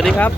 วัสดีครับ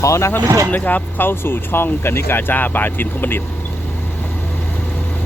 ขอนำท่านผู้ชมนะครับ เข้าสู่ช่องกนิกาจ้าบายทินทุบัณฑิต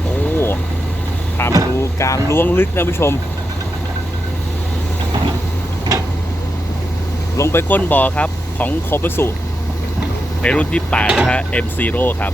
โอ้พามาดูการล้วงลึกนะผู้ชม ลงไปก้นบ่อครับของโคบสุในรุ่นที่ 8 นะฮะ M0 ครับ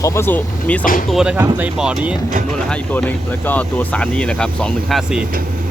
คอมปสุมี 2 ตัวนะครับ ในบ่อนี้นู่นละฮะอีกตัวหนึ่งแล้วก็ตัวสานี้นะครับ 2154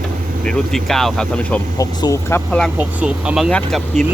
ในรุ่นที่ 9 ครับท่านผู้ชม 6 สูบครับ พลัง 6 สูบเอามางัดกับหิน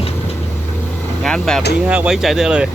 งานแบบนี้ฮะไว้ใจได้เลย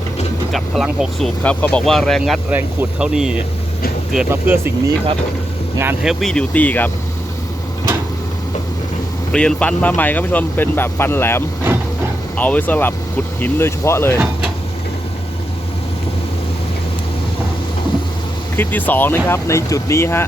กับพลัง 6 สูบครับเขาบอกว่าแรงงัดแรงขุดเขานี่เกิดมาเพื่อสิ่งนี้ครับ งาน Heavy Duty ครับ เปลี่ยนฟันมาใหม่ครับผู้ชมเป็นแบบฟันแหลม เอาไว้สลับขุดหินโดยเฉพาะเลยคลิปที่สองนะครับ ในจุดนี้ฮะ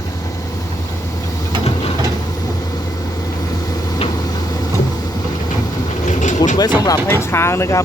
ดไว้สำหรับให้ช้างนะครับ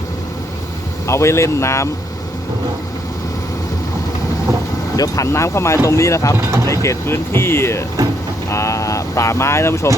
เอาไว้เล่นน้ำเดี๋ยวผันน้ำเข้ามาตรงนี้นะครับ ในเขตพื้นที่ป่าไม้นะผู้ชม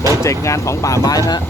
โปรเจกต์งานของป่าไม้ฮะ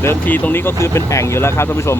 เดิมทีตรงนี้ก็คือเป็นแอ่งอยู่แล้วครับท่านผู้ชม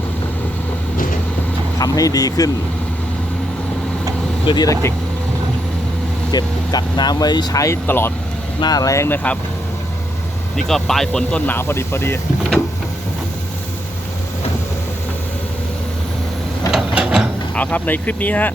ทำให้ดีขึ้น เพื่อที่จะเก็บ ก็บกักน้ำไว้ใช้ตลอดหน้าแรงนะครับ นี่ก็ปลายฝนต้นหนาวพอดีพอดีเอาครับในคลิปนี้ฮะ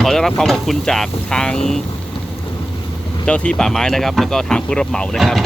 ขอได้รับความขอบคุณจากทางเจ้าที่ป่าไม้นะครับ แล้วก็ทางผู้รับเหมานะครับ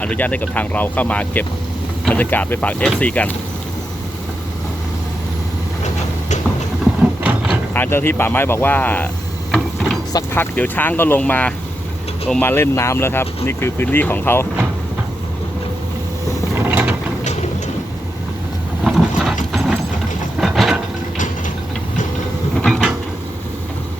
อนุญาตให้กับทางเราเข้ามาเก็บบรรยากาศไปฝาก FC กันทางเจ้าที่ป่าไม้บอกว่า สักพักเดี๋ยวช้างก็ลงมา ลงมาเล่นน้ำแล้วครับ นี่คือพื้นที่ของเขา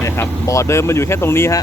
เนี่ยครับบ่อเดิมมันอยู่แค่ตรงนี้ฮะ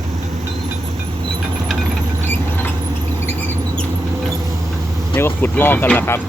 นี่ก็ขุดลอกกันแล้วครับ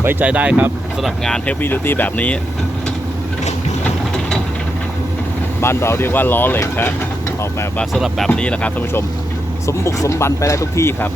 ไว้ใจได้ครับสำหรับงาน Heavy Duty แบบนี้ บ้านเราเรียกว่าล้อเหล็กครับออกแบบมาสำหรับแบบนี้นะครับท่านผู้ชม สมบุกสมบันไปได้ทุกที่ครับ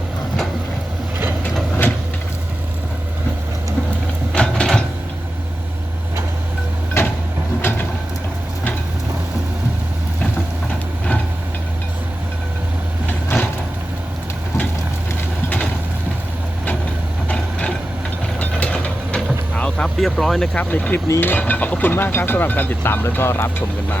ครับเรียบร้อยนะครับ ในคลิปนี้ขอบคุณมากครับสำหรับการติดตามแล้วก็รับชมกันมา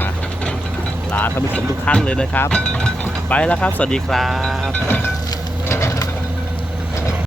ลาท่านผู้ชมทุกท่านเลยนะครับ ไปแล้วครับ สวัสดีครับ